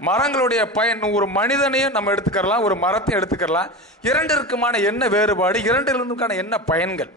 மரங்களுடைய பயன் ஒரு மனிதனையும் நம்ம எடுத்துக்கலாம் ஒரு மரத்தையும் எடுத்துக்கலாம் இரண்டிற்குமான என்ன வேறுபாடு? இரண்டிலிருந்துக்கான என்ன பயன்கள்?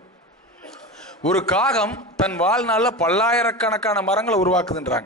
ஒரு காகம் தன் வாழ்நாளில் பல்லாயிரக்கணக்கான மரங்களை உருவாக்குதுன்றாங்க.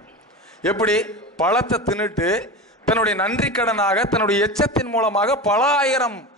எப்படி? பழத்தை தின்னுட்டு தன்னுடைய நன்றி கடனாக தன்னுடைய எச்சத்தின் மூலமாக பல ஆயிரம்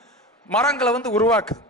மரங்களை வந்து உருவாக்குது.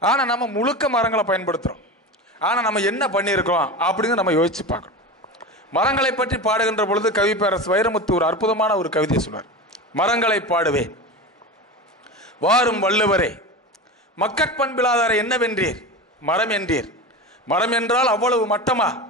ஆனால் நம்ம முழுக்க மரங்களை பயன்படுத்துகிறோம் ஆனால் நம்ம என்ன பண்ணியிருக்கிறோம்? அப்படின்னு நம்ம யோசிச்சு பார்க்கணும். மரங்களை பற்றி பாடுகின்ற பொழுது கவிப்பேரசு வைரமுத்து ஒரு அற்புதமான ஒரு கவிதை சொன்னார் மரங்களை பாடுவேன் வாரும் வள்ளுவரே மக்கட்பண்பிலாதார என்னவென்றீர்? மரம் என்றீர். மரம் என்றால் அவ்வளவு மட்டமா?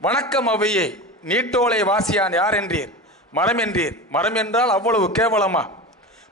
வணக்கம் அவையே நீட்டோலை வாசியான் யார் என்றீர்? மரம் என்றீர். மரம் என்றால் அவ்வளவு கேவலமா?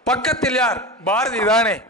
பக்கத்தில் யார்? பாரதி தானே.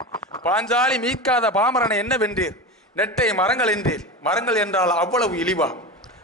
பாஞ்சாலி மீட்காத பாமரனை என்னவென்றீர்? நெட்டை மரங்கள் என்றீர். மரங்கள் என்றால் அவ்வளவு இழிவா?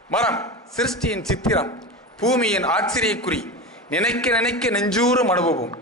மரம் சிருஷ்டியின் சித்திரம் பூமியின் ஆச்சரியக்குறி. நினைக்க நினைக்க நெஞ்சூறும் அனுபவம்.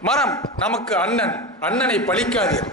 மரம் நமக்கு அண்ணன் அண்ணனை பழிக்காதீர்.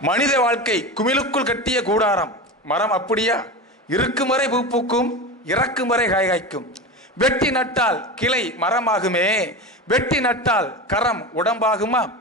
மனித வாழ்க்கை குமிழுக்குள் கட்டிய கூடாரம். மரம் அப்படியா? இருக்கும் வரை பூ பூக்கும் இறக்கும் வரை காய்காய்க்கும் வெட்டி நட்டால் கிளை மரமாகுமே. வெட்டி நட்டால் கரம் உடம்பாகுமா?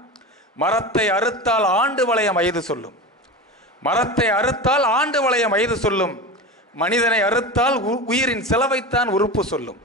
மரத்தை அறுத்தால் ஆண்டு வளையம் வயது சொல்லும். மரத்தை அறுத்தால் ஆண்டு வளையம் வயது சொல்லும். மனிதனை அறுத்தால் உ- உயிரின் செலவைத்தான் உறுப்பு சொல்லும்.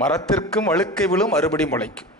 மரத்திற்கும் அழுக்கை விழும் அறுபடி முளைக்கும்.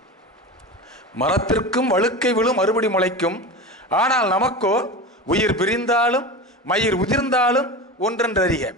மரத்திற்கும் வழுக்கை விழும் அறுபடி முளைக்கும். ஆனால் நமக்கோ உயிர் பிரிந்தாலும் மயிர் உதிர்ந்தாலும் ஒன்றென்றறிக.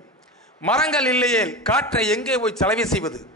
மரங்கள் இல்லையேல் காற்றை எங்கே போய் செலவை செய்வது?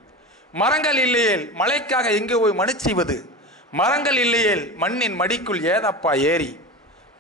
மரங்கள் இல்லையேல் மழைக்காக எங்கே போய் மனு செய்வது? மரங்கள் இல்லையேல் மண்ணின் மடிக்குள் ஏதப்பா ஏறி?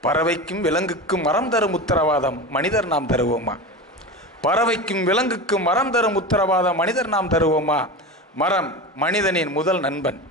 பறவைக்கும் விலங்குக்கும் மரம் தரும் உத்தரவாதம் மனிதர் நாம் தருவோமா? பறவைக்கும் விலங்குக்கும் மரம் தரும் உத்தரவாதம் மனிதர் நாம் தருவோமா? மரம் மனிதனின் முதல் நண்பன்.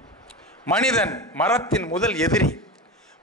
மனிதன் மரத்தின் முதல் எதிரி.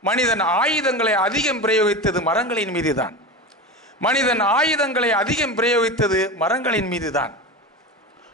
மனிதன் ஆயுதங்களை அதிகம் பிரயோகித்தது மரங்களின் மீதுதான். மனிதன் ஆயுதங்களை அதிகம் பிரயோகித்தது மரங்களின் மீதுதான்.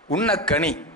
உண்ண கனி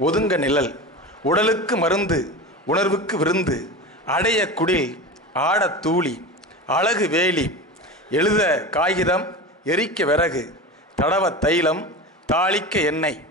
ஒதுங்க நிழல் உடலுக்கு மருந்து உணர்வுக்கு விருந்து அடைய குடில் ஆட தூளி அழகு வேலி எழுத காகிதம் எரிக்க விறகு தடவ தைலம் தாளிக்க எண்ணெய்.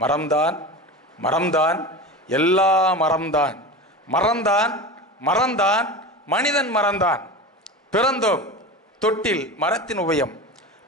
மரம்தான் மரம்தான் எல்லா மரம்தான் மரம்தான் மரம்தான் மனிதன் மரம்தான் பிறந்தோம் தொட்டில் மரத்தின் உபயம்.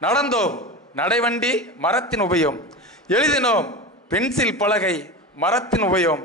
நடந்தோம் நடைவண்டி மரத்தின் உபயம். எழுதினோம் பென்சில் பலகை மரத்தின் உபயம்.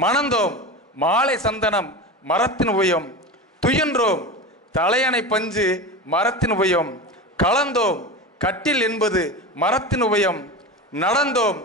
மணந்தோம் மாலை சந்தனம் மரத்தின் உபயம். துயின்றோம் தலையணை பஞ்சு மரத்தின் உபயம். கலந்தோம் கட்டில் என்பது மரத்தின் உபயம். நடந்தோம்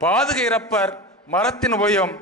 பாதுகை ரப்பர் மரத்தின் உபயம்.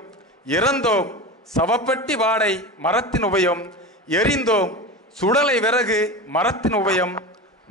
இறந்தோம் சவப்பெட்டி வாடை மரத்தின் உபயம். எரிந்தோம் சுடலை விறகு மரத்தின் உபயம்.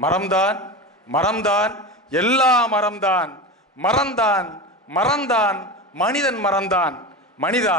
மரம்தான் மரம்தான் எல்லா மரம்தான். மரந்தான் மரம்தான் மனிதன் மறந்தான் மனிதா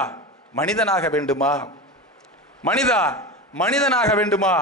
மனிதனாக வேண்டுமா? மனிதா மனிதனாக வேண்டுமா?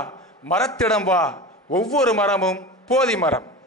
மரத்திடம் வா ஒவ்வொரு மரமும் போதி மரம்.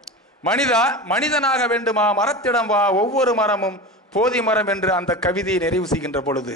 மனிதா மனிதனாக வேண்டுமா? மரத்திடம் வா. ஒவ்வொரு மரமும் போதி மரம் என்று அந்த கவிதையை நிறைவு செய்கின்ற பொழுது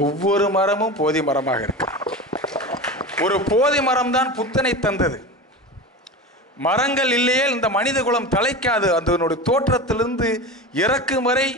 ஒவ்வொரு மரமும் போதி மரமாக இருக்கு. ஒரு போதி மரம் தான் புத்தனை தந்தது. மரங்கள் இல்லையே இந்த மனித குலம் தலைக்காது. அதனுடைய தோற்றத்திலிருந்து இறக்கும் வரை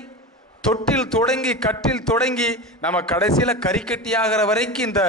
தொட்டில் தொடங்கி கட்டில் தொடங்கி நம்ம கடைசியில் கறிக்கட்டி ஆகிற வரைக்கும் இந்த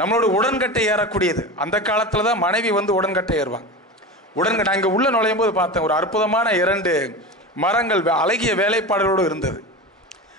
நம்மளோட உடன்கட்டை ஏறக்கூடியது. அந்த காலத்தில் தான் மனைவி வந்து உடன்கட்டை ஏறுவாங்க. உடன்கட்டை நான் இங்கே நுழையும் போது பார்த்தேன் ஒரு அற்புதமான இரண்டு மரங்கள் வே- அழகிய வேலைப்பாடுகளோடு இருந்தது.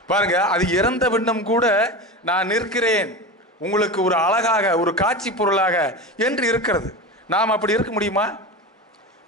பாருங்க அது இறந்த பின்னும் கூட நான் நிற்கிறேன். உங்களுக்கு ஒரு அழகாக ஒரு காட்சி பொருளாக என்று இருக்கிறது. நாம் அப்படி இருக்க முடியுமா?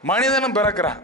மனிதனும் பிறக்கிறான்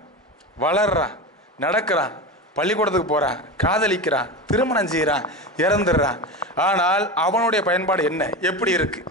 வளர்றான் நடக்கிறான் பள்ளிக்கூடத்துக்கு போகிறான் காதலிக்கிறான் திருமணம் செய்கிறான் இறந்துடுறான். ஆனால் அவனுடைய பயன்பாடு என்ன? எப்படி இருக்கு?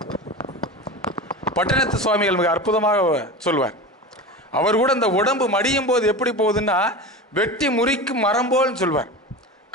பட்டணத்து சுவாமிகள் மிக அற்புதமாக சொல்வார். அவர் கூட இந்த உடம்பு மடியும் போது எப்படி போகுதுன்னா வெட்டி முறிக்கும் மரம்போல்னு சொல்வார்.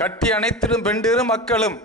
கட்டி அனைத்திடும் பெண்டிரும் மக்களும்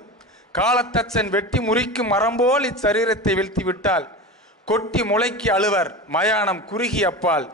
காலத்தச்சன் வெட்டி முறிக்கும் மரம்போல் இச்சரீரத்தை வீழ்த்தி விட்டால் கொட்டி முளைக்கு அழுவர் மயானம் குறுகி அப்பால்.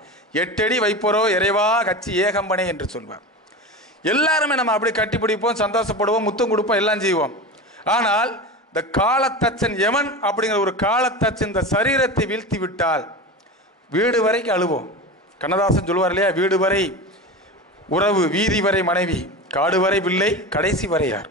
எட்டடி வைப்போரோ இறைவா கச்சி ஏகம்பனே என்று சொல்வார். எல்லாருமே நம்ம அப்படி கட்டி பிடிப்போம் சந்தோஷப்படுவோம் முத்தம் கொடுப்போம் எல்லாம் செய்வோம். ஆனால் இந்த காலத்தச்சன் எவன் அப்படிங்கிற ஒரு காலத்தச்சன் இந்த சரீரத்தை வீழ்த்தி விட்டால் வீடு வரைக்கும் அழுவோம். கண்ணதாசன் சொல்லுவார் இல்லையா? வீடு வரை உறவு வீதி வரை மனைவி காடு வரை பிள்ளை கடைசி வரை யார்?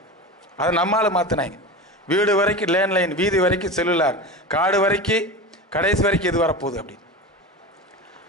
அதை நம்மால் மாற்றினாங்க வீடு வரைக்கும் லேண்ட்லைன் வீதி வரைக்கும் செல்லுலார் காடு வரைக்கும் கடைசி வரைக்கும் எது வரப்போகுது அப்படின்னு.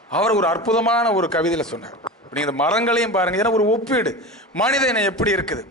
அவர் ஒரு அற்புதமான ஒரு கவிதையில் சொன்னார். நீங்கள் இந்த மரங்களையும் பாருங்க ஏன்னா ஒரு ஒப்பீடு. மனித இனம் எப்படி இருக்குது?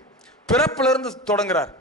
பிறப்பிலிருந்து தொடங்குறார்.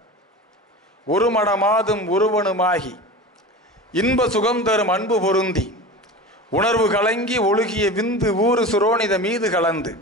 ஒரு மடமாதும் ஒருவனுமாகி இன்ப சுகம் தரும் அன்பு பொருந்தி உணர்வு கலங்கி ஒழுகிய விந்து ஊறு சுரோனித மீது கலந்து.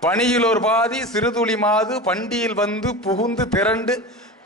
பனியில் ஒரு பாதி சிறுதுளி மாது பண்டியில் வந்து புகுந்து திரண்டு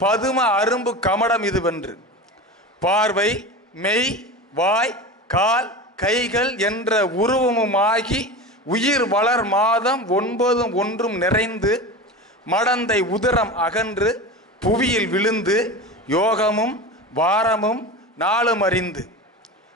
பதும அரும்பு கமடம் இதுவென்று. பார்வை மெய் வாய் கால் கைகள் என்ற உருவமுமாகி உயிர் வளர் மாதம் ஒன்பதும் ஒன்றும் நிறைந்து மடந்தை உதரம் அகன்று புவியில் விழுந்து யோகமும் வாரமும் நாளும் அறிந்து.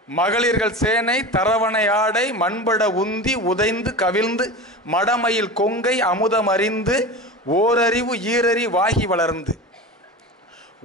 மகளிர்கள் சேனை தரவணை ஆடை மண்பட உந்தி உதைந்து கவிழ்ந்து மடமயில் கொங்கை அமுதம் அறிந்து ஓரறிவு ஈரறி வாகி வளர்ந்து.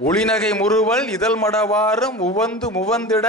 ஒளிநகை முறுவல் இதழ் மடவாரும் உவந்து முவந்திட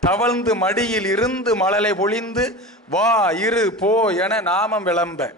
தவழ்ந்து மடியில் இருந்து மழலை பொழிந்து வா இரு போ என நாமம் விளம்ப.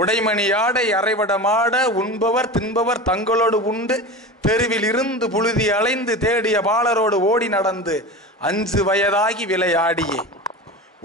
உடைமணியாடை அரைவடமாட உண்பவர் தின்பவர் தங்களோடு உண்டு. தெருவில் இருந்து புழுதி அலைந்து தேடிய பாலரோடு ஓடி நடந்து அஞ்சு வயதாகி விளையாடியே.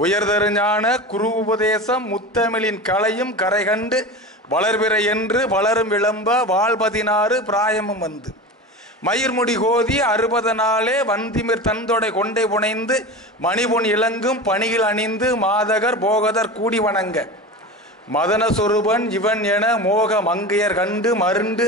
உயர்தெருஞான குரு உபதேசம் முத்தமிழின் கலையும் கரை கண்டு வளர்பிறை என்று வளரும் விளம்ப வாழ்பதினாறு பிராயமும் வந்து. மயிர்முடி கோதி அறுபது நாளே வந்திமிர் தந்தொடை கொண்டை புனைந்து மணிபொன் இளங்கும் பணியில் அணிந்து மாதகர் போகதர் கூடி வணங்க. மதன சொருபன் இவன் என மோக மங்கையர் கண்டு மருண்டு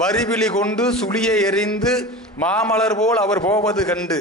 வரிவிழி கொண்டு சுழியை எறிந்து மாமலர் போல் அவர் போவது கண்டு.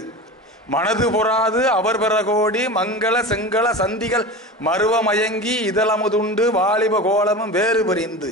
மனது பொறாது அவர் பிறகோடி மங்கள செங்கல சந்திகள் மருவமயங்கி இதழமுதுண்டு வாலிப கோலமும் வேறு பிரிந்து.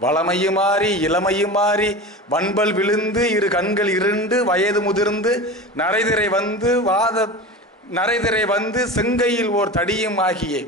வளமையும் மாறி இளமையும் மாறி வன்பல் விழுந்து இரு கண்கள் இருண்டு வயது முதிர்ந்து நரைதிரை வந்து வாத நரைதிரை வந்து செங்கையில் ஓர் தடியும் ஆகியே.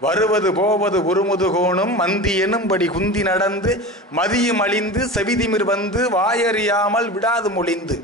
வருவது போவது உருமுதுகோணும் மந்தி எனும்படி குந்தி நடந்து மதியும் அழிந்து செவிதிமிர் வந்து வாயறியாமல் விடாது மொழிந்து.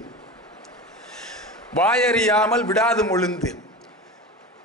வாயறியாமல் விடாது மொழிந்து.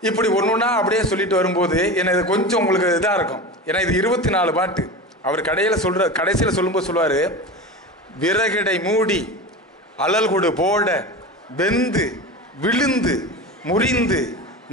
இப்படி ஒன்றுனா அப்படியே சொல்லிட்டு வரும்போது ஏன்னா இது கொஞ்சம் உங்களுக்கு இதாக இருக்கும். ஏன்னா இது இருபத்தி நாலு பாட்டு. அவர் கடையில் சொல்கிற கடைசியில் சொல்லும்போது சொல்லுவார் விறகிடை மூடி அலல் கொடு போட வெந்து விழுந்து முறிந்து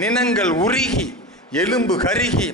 நினங்கள் உருகி எலும்பு கருகி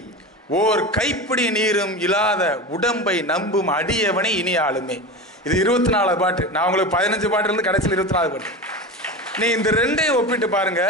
ஓர் கைப்பிடி நீரும் இல்லாத உடம்பை நம்பும் அடியவனை இனி ஆளுமே. இது இருபத்தி நாலு பாட்டு. நான் உங்களுக்கு பதினஞ்சு பாட்டு இருந்து கடைசியில் இருபத்தி நாலு பாட்டு. நீ இந்த ரெண்டையும் ஒப்பிட்டு பாருங்க.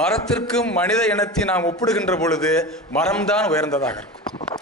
மரத்திற்கும் மனித இனத்தை நாம் ஒப்பிடுகின்ற பொழுது மரம்தான் உயர்ந்ததாக இருக்கும்.